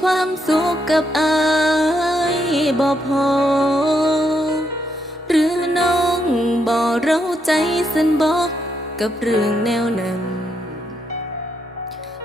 ความสุขกับอายบ่พอ หรือน้องบ่เราใจสันบ่กับเรื่องแนวนั้น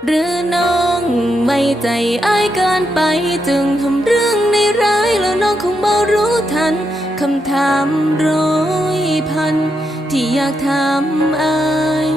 หรือน้องไม่ใจอายเกินไปจึงทำเรื่องในร้ายแล้วน้องคงบ่รู้ทันคำถามร้อยพัน ที่อยากถามอาย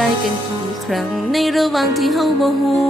ได้กันกี่ครั้งในระหว่างที่เฮาบ่ฮู้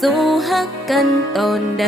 สู้ฮักกันตอนใด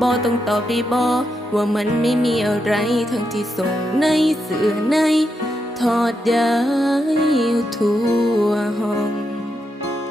บ่ต้องตอบได้บ่ว่ามันไม่มีอะไรทั้งที่ส่งในเสื้อในถอดย้ายทั่วห้อง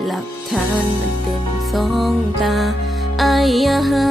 หลักฐานมันเต็มสองตาอายอย่าหา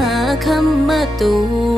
คำมาตั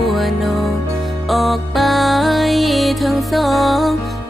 วน้อง ออกไปทั้งสอง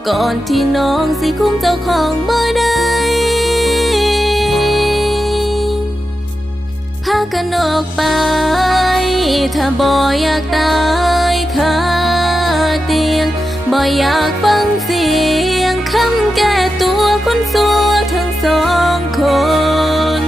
ก่อนที่น้องสิคุ้มเจ้าของบ่ได้พากันออกไป ถ้าบ่อยากตายคาเตียง บ่อยากฟังเสียงคำแก้ตัวคนสัวทั้งสองคน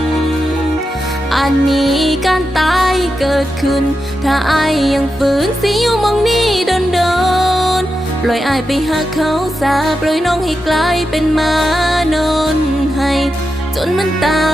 อาจมีการตายเกิดขึ้น ถ้าไอยังฝืนสิอยู่มองนี้โดนโดน ปล่อยอายไปหาเขาสาปล่อยน้องให้กลายเป็นมานอนให้ จนมันตา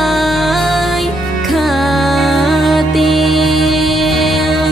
ยคาเตียง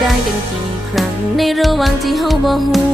ได้กันกี่ครั้ง ในระหว่างที่เฮาบ่ฮู้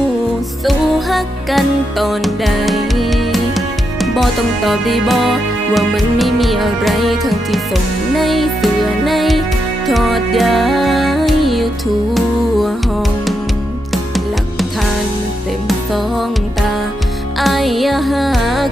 สู้ฮักกันตอนใดบ่ต้องตอบได้บ่ว่ามันไม่มีอะไรทั้งที่ส่งในเสื้อในถอดยายอยู่ทั่วห้อง หลักฐานเต็มสองตาอายอย่าหา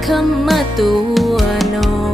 คำมาตัวน้อง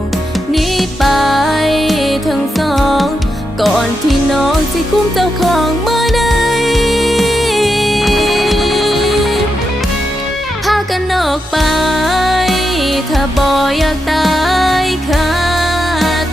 หนี่ไปทั้งสอง ก่อนที่น้องสิคุ้มเจ้าของเมื่อใด ออกไป ถ้าบ่อยากตายคา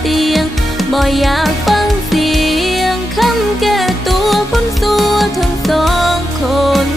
เตียง บ่อยากฟังเสียงคำแก้ตัวคนสัวทั้งสองคน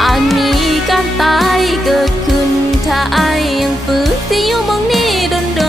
อาจมีการตายเกิดขึ้น ถ้าอายยังฝืนสิอยู่มองนี้โดนโด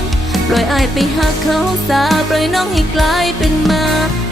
นๆปล่อยอายไปหาเขาสาปล่อยน้องให้กลายเป็นมา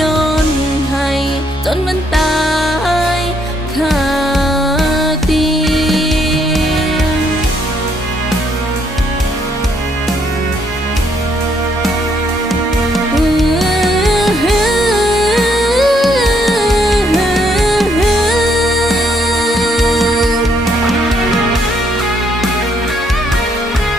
นอนให้ จนมันตายคา เ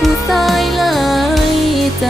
ผู้สายหลายใจ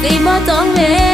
สิบ่จองเวร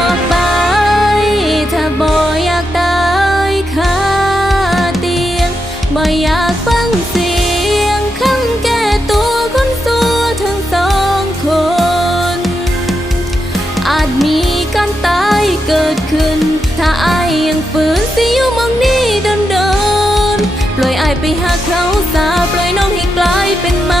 เขาสาปล่อยน้องให้กลายเป็นมา